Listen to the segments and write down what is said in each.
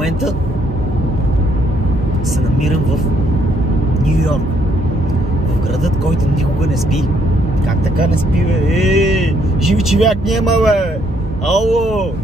момента се намирам в Нью Йорк. В градът, който никога не спи. Как така не спи, бе? Е, живи човек няма, бе! Ало!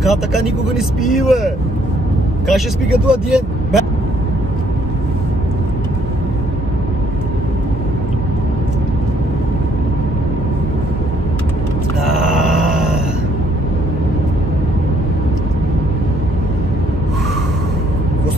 Как така никога не спи, бе? Как ще спи като ден? Бе!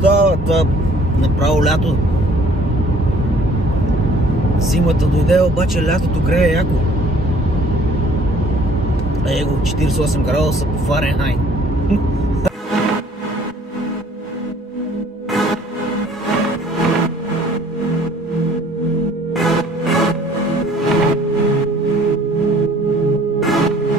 Става? Та, направо лято. Зимата дойде, обаче лятото грее яко. Его, 48 градуса по Фаренхайт.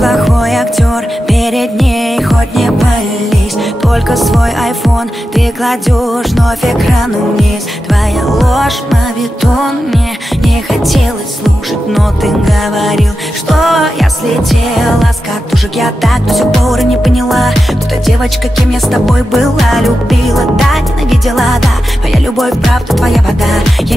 Плохой актер, перед ней хоть не пались Только свой айфон. Ты кладешь вновь экран вниз. Твоя ложь, мавитон, мне не хотелось слушать. Но ты говорил, что я слетела с катушек. Я так до сих пор не поняла Кто та девочка, кем я с тобой была. Любила, да, ненавидела, да. Моя любовь, правда, твоя вода. Я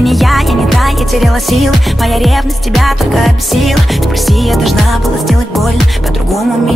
не я, я не та, я теряла сил. Моя ревность тебя только обесила прости, я должна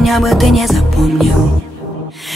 меня бы ты не запомнил.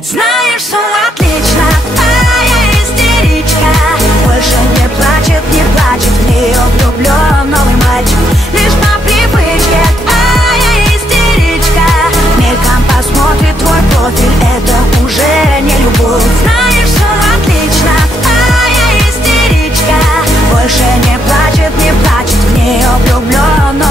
Знаешь, все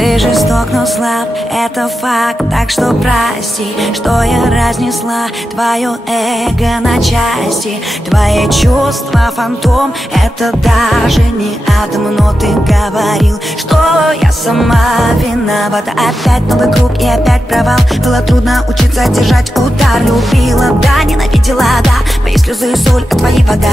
ты жесток, но слаб, это факт. Так что прости, что я разнесла Твое эго на части. Твои чувства фантом Это даже не атом Но ты говорил, что я сама виновата Опять новый круг и опять провал. Было трудно учиться держать удар. Любила, да, ненавидела, да. Мои слезы и соль, а твои вода.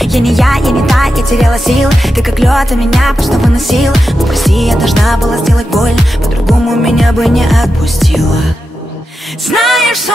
Я не я, я не та, я теряла сил. Ты как лед, а меня просто выносил. Ну прости, я должна была сделать боль. По-другому меня бы не отпустила. Знаешь, все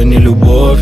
Это не любовь,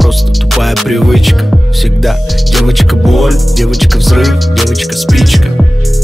просто тупая привычка. Всегда девочка боль, девочка взрыв, девочка спичка.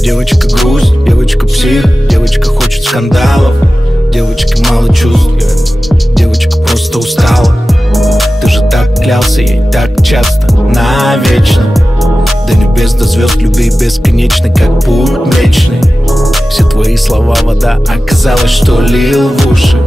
Девочка грусть, девочка псих, девочка хочет скандалов. Девочки мало чувств, девочка просто устала. Ты же так клялся ей так часто, навечно. До небес, до звезд, любви бесконечной, как путь млечный Все твои слова вода, оказалось, что лил в уши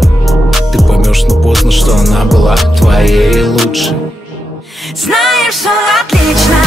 Ты поймешь, но поздно, что она была твоей лучшей. Знаешь, все отлично,